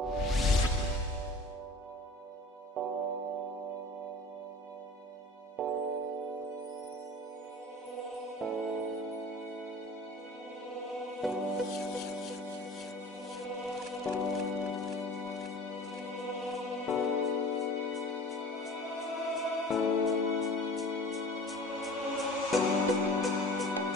you